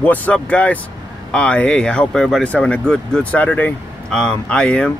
What's up, guys? Uh, hey, I hope everybody's having a good, good Saturday. Um, I am.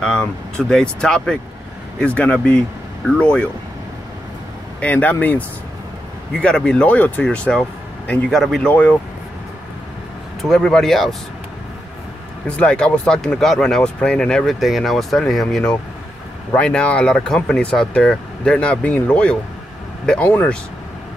Um, today's topic is gonna be loyal, and that means you gotta be loyal to yourself, and you gotta be loyal to everybody else. It's like I was talking to God when I was praying and everything, and I was telling Him, you know, right now a lot of companies out there they're not being loyal. The owners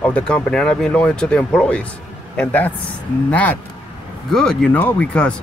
of the company are not being loyal to the employees, and that's not good, you know, because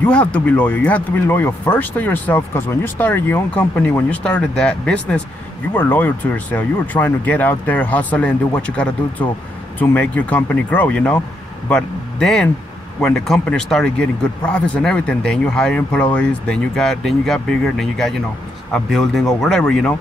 you have to be loyal. You have to be loyal first to yourself because when you started your own company, when you started that business, you were loyal to yourself. You were trying to get out there, hustle, and do what you got to do to to make your company grow, you know. But then when the company started getting good profits and everything, then you hire employees, then you got then you got bigger, then you got, you know, a building or whatever, you know.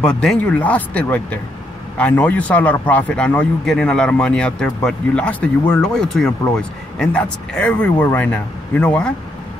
But then you lost it right there. I know you saw a lot of profit. I know you getting a lot of money out there, but you lost it. You weren't loyal to your employees. And that's everywhere right now. You know why?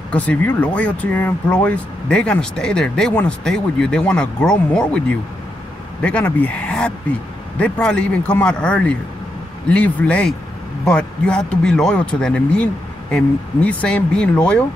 Because if you're loyal to your employees, they're going to stay there. They want to stay with you. They want to grow more with you. They're going to be happy. They probably even come out earlier, leave late, but you have to be loyal to them. And being, and me saying being loyal,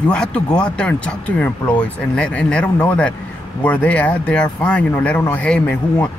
you have to go out there and talk to your employees and let and let them know that where they at, they are fine. You know, let them know, hey man, who want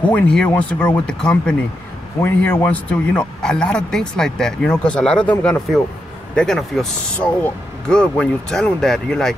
who, in here wants to grow with the company? Who in here wants to, you know, a lot of things like that. You know, because a lot of them gonna feel they're gonna feel so good when you tell them that. You're like,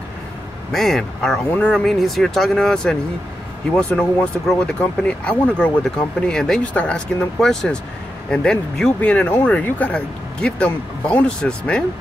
man, our owner, I mean, he's here talking to us and he he wants to know who wants to grow with the company. I want to grow with the company, and then you start asking them questions, and then you being an owner, you gotta give them bonuses, man.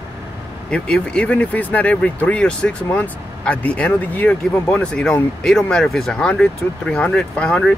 If, if even if it's not every three or six months, at the end of the year, give them bonus. It don't it don't matter if it's 100, 200, 300, 500,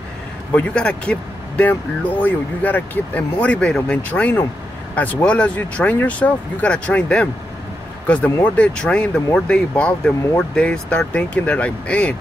but you gotta keep them loyal. You gotta keep and motivate them and train them, as well as you train yourself. You gotta train them, because the more they train, the more they evolve, the more they start thinking. They're like, man,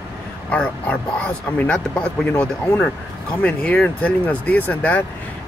our our boss. I mean, not the boss, but you know, the owner coming here and telling us this and that.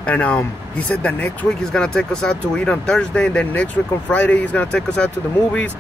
And um, he said that next week he's gonna take us out to eat on Thursday, and then next week on Friday he's gonna take us out to the movies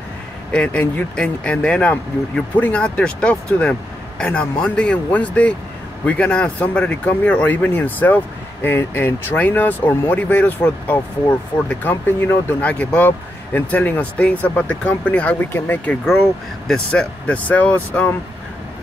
and and you and and then um you, you're putting out their stuff to them and on monday and wednesday we're gonna have somebody to come here or even himself and and train us or motivate us for uh, for for the company you know do not give up and telling us things about the company how we can make it grow the se- the sales um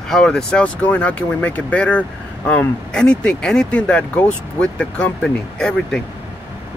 how are the sales going how can we make it better um anything anything that goes with the company everything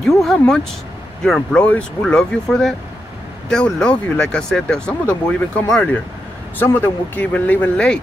you know how much your employees will love you for that they'll love you. Like I said, some of them will even come earlier. Some of them will keep even leave late.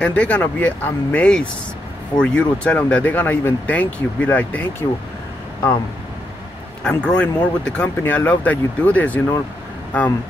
And they're gonna be amazed for you to tell them that they're gonna even thank you. Be like, thank you. Um, I'm growing more with the company. I love that you do this, you know. Um,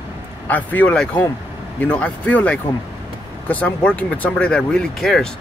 I feel like home. You know, I feel like home. Because I'm working with somebody that really cares.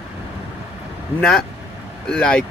Not like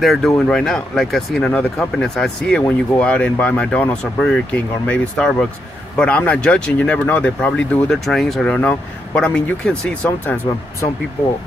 they're doing right now. Like I see in another companies. I see it when you go out and buy McDonald's or Burger King or maybe Starbucks but I'm not judging. You never know. They probably do their trains or don't know. But I mean, you can see sometimes when some people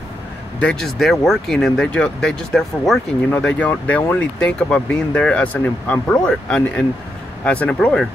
they're just there working and they're just they're just there for working. You know, they don't they only think about being there as an employer and, and as an employer.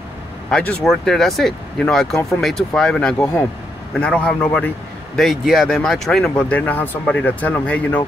I just work there. That's it. You know, I come from eight to five and I go home, and I don't have nobody. They yeah, they might train them, but they don't have somebody to tell them, hey, you know,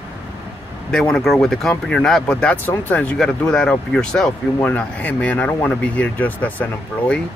they want to grow with the company or not. But that's sometimes you got to do that up yourself. You want to, hey man, I don't want to be here just as an employee.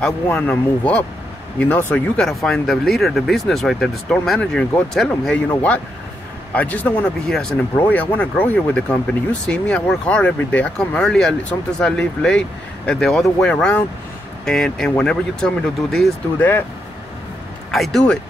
I want to move up, you know. So you got to find the leader, the business right there, the store manager, and go tell them, hey, you know what? I just don't want to be here as an employee. I want to grow here with the company. You see me, I work hard every day. I come early. I, sometimes I leave late, and the other way around. And and whenever you tell me to do this, do that, I do it.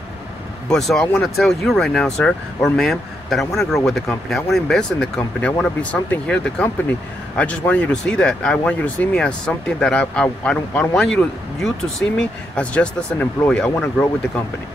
But so I want to tell you right now, sir or ma'am, that I want to grow with the company. I want to invest in the company. I want to be something here at the company. I just want you to see that. I want you to see me as something that I, I, I don't I don't want you to you to see me as just as an employee. I want to grow with the company.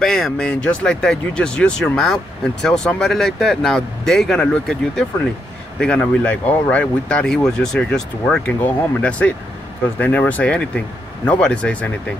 Bam, man, just like that. You just use your mouth and tell somebody like that. Now they're gonna look at you differently. They're gonna be like, all right, we thought he was just here just to work and go home and that's it. Because they never say anything. Nobody says anything.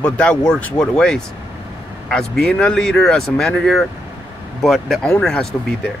But that works both ways. As being a leader, as a manager, but the owner has to be there.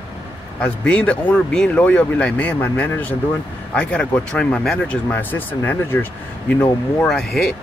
As being the owner, being loyal, be like, man, my managers are doing. I gotta go train my managers, my assistant managers, you know, more ahead,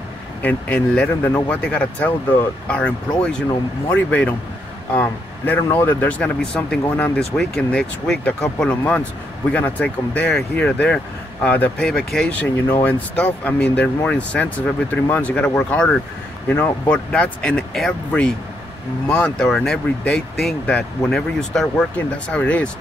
and and let them know what they gotta tell the our employees, you know, motivate them. Um, let them know that there's gonna be something going on this week and next week, the couple of months. we're gonna take them there, here, there. Uh, the pay vacation, you know, and stuff. I mean, there's more incentives every three months. You gotta work harder, you know. But that's in every month or an everyday thing that whenever you start working, that's how it is.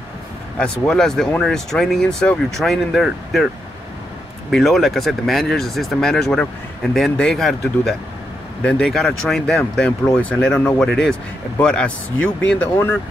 As well as the owner is training himself, you're training their their below, like I said, the managers, assistant managers, whatever, and then they got to do that. Then they gotta train them, the employees, and let them know what it is. But as you being the owner,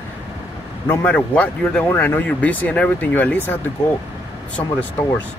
no matter what, you're the owner. I know you're busy and everything. You at least have to go some of the stores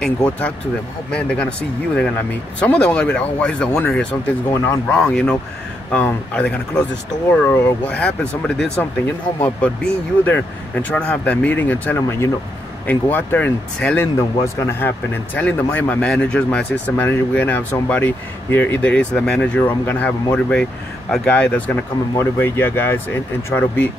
and go talk to them. Oh man, they're gonna see you. They're gonna meet. Some of them are gonna be like, oh, why is the owner here? Something's going on wrong, you know. Um, are they gonna close the store or, what happened? Somebody did something, you know. But being you there and trying to have that meeting and tell them, you know, and go out there and telling them what's gonna happen and telling them, hey, my managers, my assistant manager, we're gonna have somebody here. Either it's the manager or I'm gonna have a motivate a guy that's gonna come and motivate you guys and, and try to be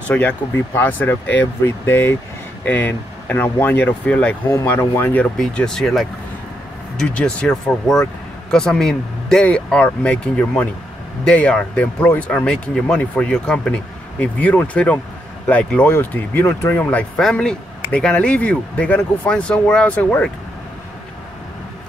so y'all could be positive every day and and I want you to feel like home. I don't want you to be just here like you just here for work. Because I mean, they are making your money. They are. The employees are making your money for your company. If you don't treat them like loyalty, if you don't treat them like family, they're gonna leave you. They're gonna go find somewhere else and work.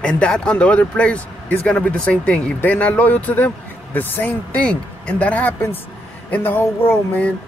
And that on the other place is gonna be the same thing. If they're not loyal to them, the same thing. And that happens in the whole world, man.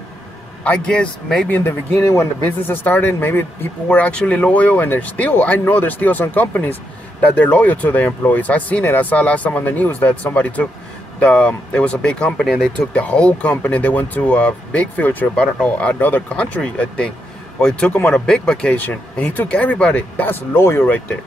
I guess maybe in the beginning when the business started, maybe people were actually loyal and they're still, I know there's still some companies that they're loyal to their employees. I seen it. I saw last time on the news that somebody took the, um, it was a big company and they took the whole company and they went to a big field trip. I don't know, another country, I think. Or he took them on a big vacation and he took everybody. That's loyal right there.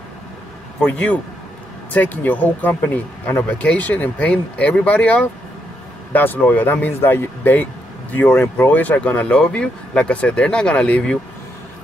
For you taking your whole company on a vacation and paying everybody off, that's loyal. That means that they your employees are gonna love you. Like I said, they're not gonna leave you.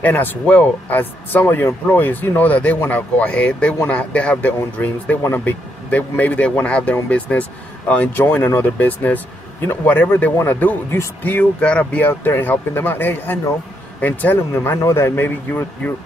And as well as some of your employees, you know that they wanna go ahead. They wanna they have their own dreams. They wanna be they maybe they wanna have their own business, uh, join another business. You know, whatever they wanna do, you still gotta be out there and helping them out. Hey, I know, and telling them, I know that maybe you you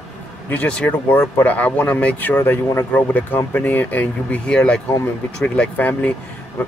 you're just here to work, but I want to make sure that you want to grow with the company and you be here like home and be treated like family.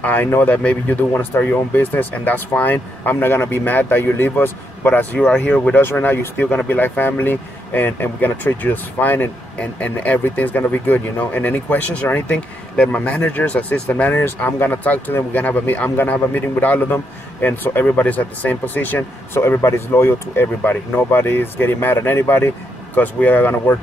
I know that maybe you do want to start your own business, and that's fine. I'm not gonna be mad that you leave us, but as you are here with us right now, you're still gonna be like family, and, and we're gonna treat you just fine, and, and, and everything's gonna be good, you know. And any questions or anything, let my managers, assistant managers, I'm gonna talk to them. We're gonna have a meet. I'm gonna have a meeting with all of them, and so everybody's at the same position, so everybody's loyal to everybody. Nobody's getting mad at anybody because we are gonna work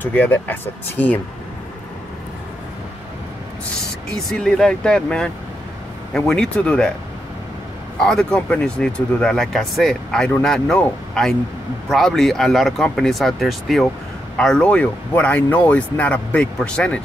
together as a team. It's easily like that, man. And we need to do that. Other companies need to do that. Like I said, I do not know. I probably a lot of companies out there still are loyal, but I know it's not a big percentage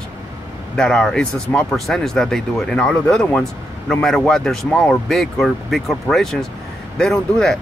that are. It's a small percentage that they do it. And all of the other ones, no matter what, they're small or big or big corporations, they don't do that.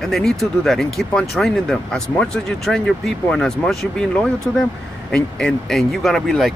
And they need to do that and keep on training them. As much as you train your people and as much you're being loyal to them, and, and, and you're gonna be like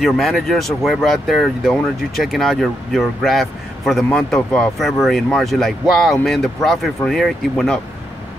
your managers or whoever out there, the owners, you checking out your your graph for the month of uh, February and March, you're like, wow, man, the profit from here it went up.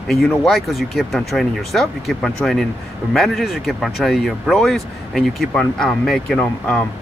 And you know why? Because you kept on training yourself, you keep on training your managers, you keep on training your employees, and you keep on um, making them um,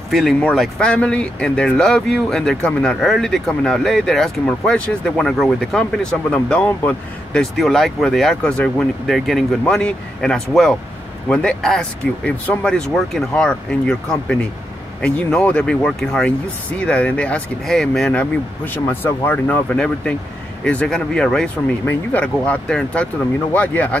feeling more like family, and they love you, and they're coming out early, they're coming out late, they're asking more questions, they want to grow with the company. Some of them don't, but they still like where they are because they're they're getting good money, and as well when they ask you if somebody's working hard in your company and you know they've been working hard and you see that and they asking hey man i've been pushing myself hard enough and everything is there gonna be a raise for me? Man you gotta go out there and talk to them. You know what? Yeah i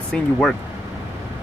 seen you work.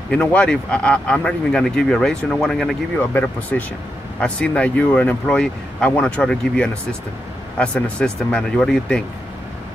You know what? If I, I, am not even gonna give you a raise. You know what? I'm gonna give you a better position. I seen that you're an employee. I want to try to give you an assistant. As an assistant manager what do you think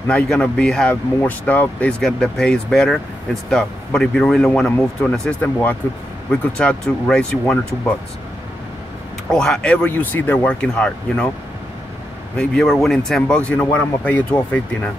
now you're gonna be have more stuff it's gonna the pay is better and stuff. But if you don't really want to move to an assistant well i could we could talk to raise you one or two bucks. Or however you see they're working hard you know? Maybe you ever winning 10 bucks you know what i'm gonna pay you 12.50 now.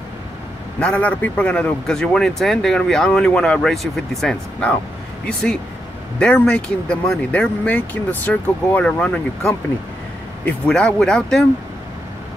Not a lot of people are gonna do because you're winning 10 they're gonna be i only want to raise you 50 cents. No. You see they're making the money they're making the circle go all around on your company. If without without them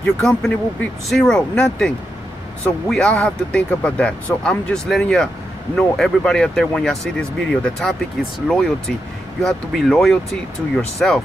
your company will be zero nothing so we all have to think about that. So I'm just letting you know, everybody out there, when you see this video, the topic is loyalty. You have to be loyalty to yourself,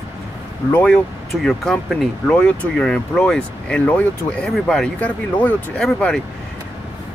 loyal to your company, loyal to your employees, and loyal to everybody. You got to be loyal to everybody.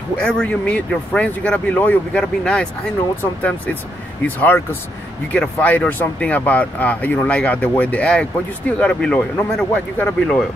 whoever you meet, your friends, you gotta be loyal. You gotta be nice. I know sometimes it's it's hard because you get a fight or something about uh, you don't like uh, the way they act, but you still gotta be loyal. No matter what, you gotta be loyal.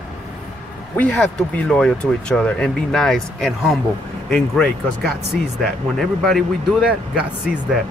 We have to be loyal to each other and be nice and humble and great because God sees that. When everybody we do that, God sees that,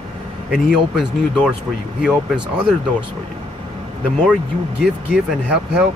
and He opens new doors for you. He opens other doors for you. The more you give, give, and help, help,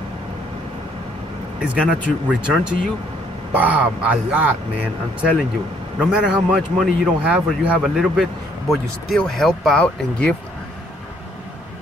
is gonna to return to you bomb a lot, man. I'm telling you. No matter how much money you don't have or you have a little bit, but you still help out and give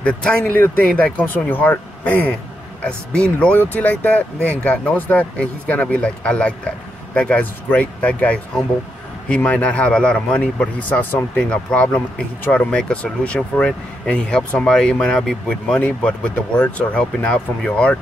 the tiny little thing that comes from your heart, man, as being loyalty like that, man, God knows that, and He's gonna be like, I like that. That guy's great. That guy's humble. He might not have a lot of money, but he saw something, a problem, and he tried to make a solution for it, and he helped somebody. It might not be with money, but with the words or helping out from your heart,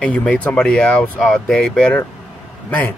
and you made somebody else uh, day better man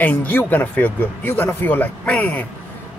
and you gonna feel good you gonna feel like man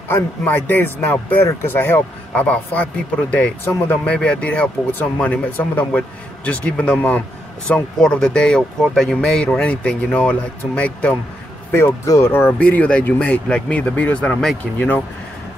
I'm my day is now better because I help about five people today some of them maybe I did help with some money some of them with just giving them um some quote of the day or quote that you made or anything you know like to make them feel good or a video that you made like me the videos that I'm making you know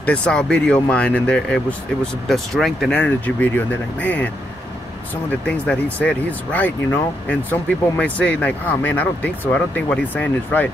they saw a video of mine and there it was it was the strength and energy video and they're like man some of the things that he said, he's right, you know. And some people may say like, oh man, I don't think so. I don't think what he's saying is right.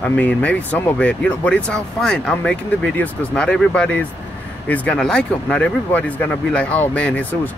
I mean, maybe some of it, you know, but it's all fine. I'm making the videos because not everybody is, is gonna like them. Not everybody's gonna be like, oh man, Jesus,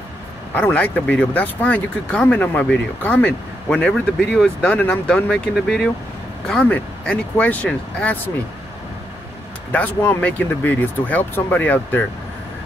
I don't like the video, but that's fine. You could comment on my video. Comment. Whenever the video is done and I'm done making the video, comment. Any questions, ask me. That's why I'm making the videos, to help somebody out there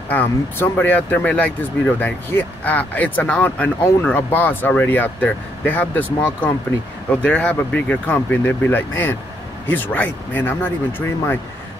um, somebody out there may like this video that he uh, it's an an owner a boss already out there they have the small company or they have a bigger company they'll be like man he's right man i'm not even treating my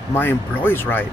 my employees right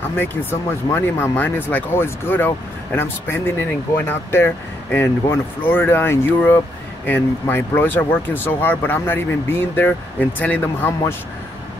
i'm making so much money my mind is like oh it's good oh and i'm spending it and going out there and going to florida and europe and my employees are working so hard but i'm not even being there and telling them how much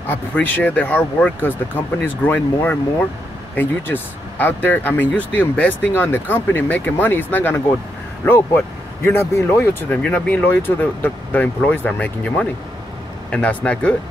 i appreciate their hard work because the company is growing more and more and you just out there. I mean, you're still investing on the company, making money. It's not gonna go low, but you're not being loyal to them. You're not being loyal to the, the, the employees that are making you money. And that's not good.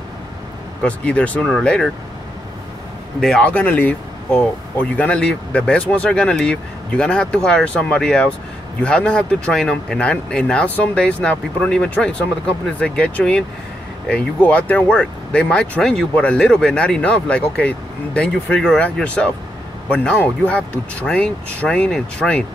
Because either sooner or later, they are gonna leave, or or you're gonna leave. The best ones are gonna leave. You're gonna have to hire somebody else. You have to have to train them. And I, and now some days now people don't even train. Some of the companies they get you in and you go out there and work. They might train you, but a little bit, not enough. Like okay, then you figure it out yourself. But no, you have to train, train, and train.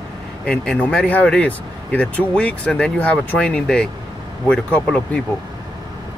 And, and no matter how it is, either two weeks and then you have a training day with a couple of people.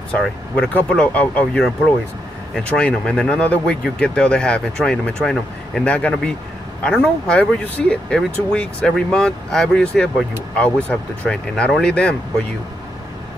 Sorry, with a couple of, of, of your employees and train them. And then another week you get the other half and train them and train them. And that's gonna be, I don't know, however you see it. Every two weeks, every month, however you see it. But you always have to train. And not only them, but you.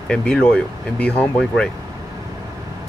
And be loyal and be humble and great.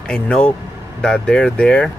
And know that they're there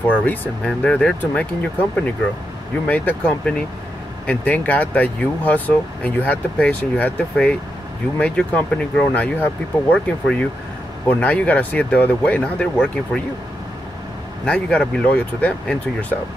for a reason, man. They're there to making your company grow. You made the company, and thank God that you hustle and you had the patience, you had the faith, you made your company grow. Now you have people working for you, but now you gotta see it the other way. Now they're working for you. Now you gotta be loyal to them and to yourself.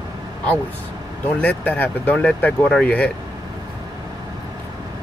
Always. Don't let that happen. Don't let that go out of your head.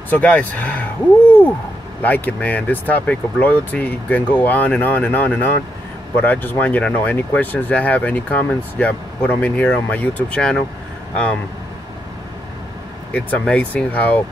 So guys, whoo, like it, man. This topic of loyalty can go on and on and on and on but I just want you to know any questions you have, any comments, yeah, put them in here on my YouTube channel. Um, it's amazing how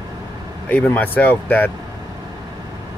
even myself that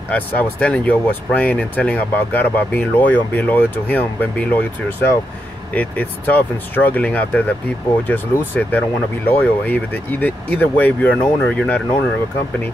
as I was telling you, I was praying and telling about God about being loyal and being loyal to Him and being loyal to yourself. It, it's tough and struggling out there that people just lose it. They don't want to be loyal. Either, either either way, if you're an owner, you're not an owner of a company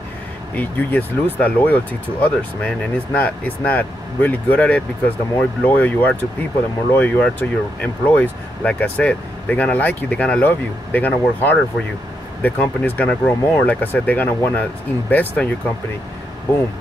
you just lose that loyalty to others man and it's not it's not really good at it because the more loyal you are to people the more loyal you are to your employees like i said they're gonna like you they're gonna love you they're gonna work harder for you the company's gonna grow more like i said they're gonna want to invest in your company boom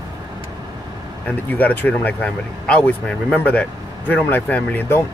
and you gotta treat them like family always man remember that treat them like family and don't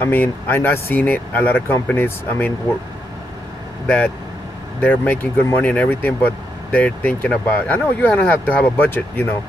i mean i'm not seeing it a lot of companies i mean that they're making good money and everything but they're thinking about. I know you don't have to have a budget, you know,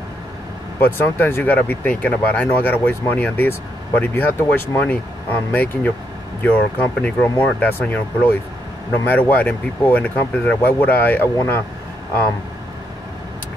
but sometimes you gotta be thinking about. I know I gotta waste money on this, but if you have to waste money on making your your company grow more, that's on your employees, no matter what. And people in the company that why would I I wanna um,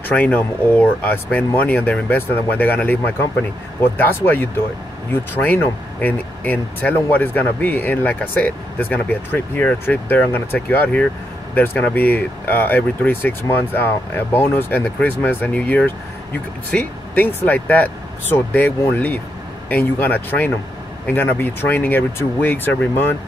train them or uh, spend money on their investment when they're gonna leave my company? Well, that's why you do it. you train them and and tell them what it's gonna be. And like I said, there's gonna be a trip here, a trip there. I'm gonna take you out here. There's gonna be uh, every three six months uh, a bonus and the Christmas and New Year's. You see things like that, so they won't leave, and you're gonna train them. And gonna be training every two weeks, every month,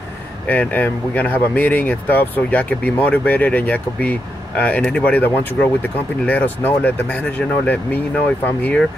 and and we're gonna have a meeting and stuff, so y'all can be motivated and y'all can be. Uh, and anybody that wants to grow with the company, let us know. Let the manager know. Let me know if I'm here.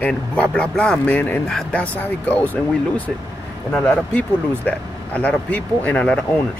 And blah blah blah man. And that's how it goes and we lose it. And a lot of people lose that. A lot of people and a lot of owners.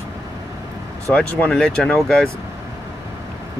So i just want to let you know guys.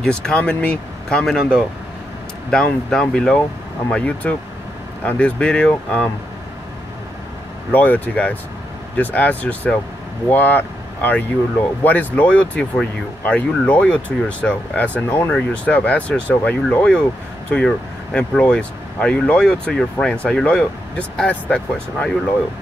Just comment me comment on the down down below on my youtube on this video. Um loyalty guys. Just ask yourself what are you lo- what is loyalty for you are you loyal to yourself as an owner yourself ask yourself are you loyal to your employees are you loyal to your friends? Are you loyal? Just ask that question. Are you loyal?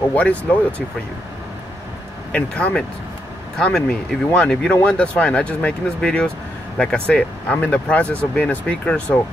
Or what is loyalty for you? And comment. Comment me if you want. If you don't want, that's fine. I'm just making these videos. Like I said, I'm in the process of being a speaker, so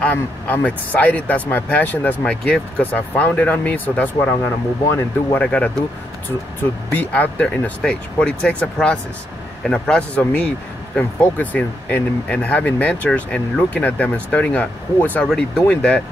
I'm I'm excited. That's my passion. That's my gift because I found it on me. So that's what I'm gonna move on and do what I gotta do to to be out there in the stage. But it takes a process, and a process of me and focusing and, and having mentors and looking at them and studying at who is already doing that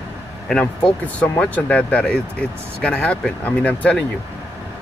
and i'm focused so much on that that it, it's gonna happen i mean i'm telling you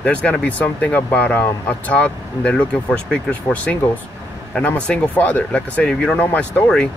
there's gonna be something about um, a talk and they're looking for speakers for singles and i'm a single father like i said if you don't know my story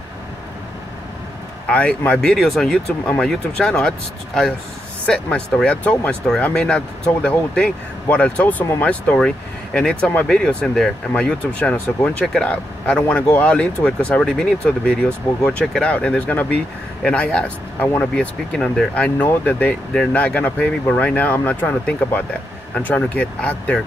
i my videos on youtube on my youtube channel i, I set my story. I told my story. I may not told the whole thing, but I told some of my story, and it's on my videos in there and my YouTube channel. So go and check it out. I don't want to go all into it because I already been into the videos. But go check it out. And there's gonna be, and I asked, I want to be speaking on there. I know that they they're not gonna pay me, but right now I'm not trying to think about that. I'm trying to get out there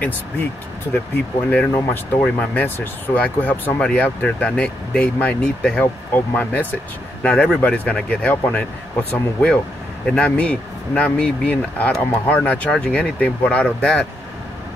and speak to the people and let them know my story, my message, so I could help somebody out there that they, they might need the help of my message. Not everybody's gonna get help on it, but someone will and not me not me being out of my heart not charging anything but out of that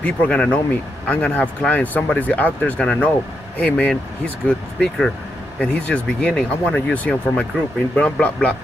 people are gonna know me. I'm gonna have clients. Somebody's out there's gonna know hey man he's a good speaker and he's just beginning. I want to use him for my group and blah blah blah.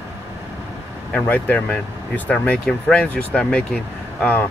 And right there man you start making friends you start making uh,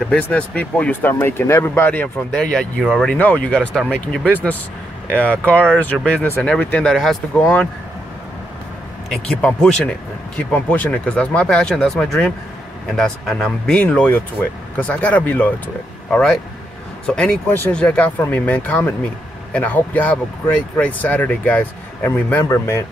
the business people you start making everybody and from there yeah you already know. You got to start making your business uh, cars your business and everything that has to go on and keep on pushing it. Keep on pushing it because that's my passion that's my dream and that's and i'm being loyal to it because i gotta be loyal to it all right so any questions you got for me man comment me and i hope you have a great great saturday guys. And remember man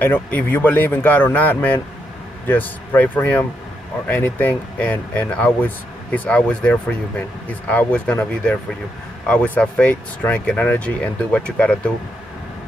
i don't if you believe in god or not man just pray for him or anything and and always he's always there for you man. He's always gonna be there for you. Always have faith strength and energy and do what you gotta do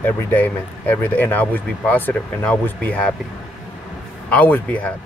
every day, man. Every day. And I always be positive and always be happy. Always be happy.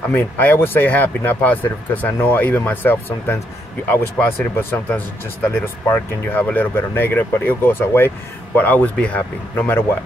I mean, I always say happy, not positive, because I know even myself sometimes you always positive, but sometimes it's just a little spark and you have a little bit of negative, but it goes away. But always be happy, no matter what.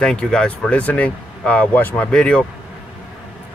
Thank you guys for listening. Uh, watch my video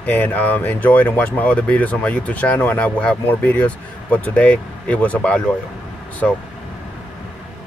and um, enjoy it and watch my other videos on my YouTube channel, and I will have more videos. But today it was about loyal. So,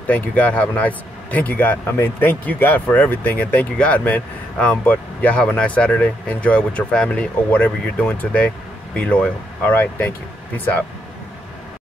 thank you, God. Have a nice thank you God. I mean, thank you God for everything, and thank you God, man. Um, but y'all have a nice Saturday. Enjoy it with your family or whatever you're doing today. Be loyal. All right. Thank you. Peace out.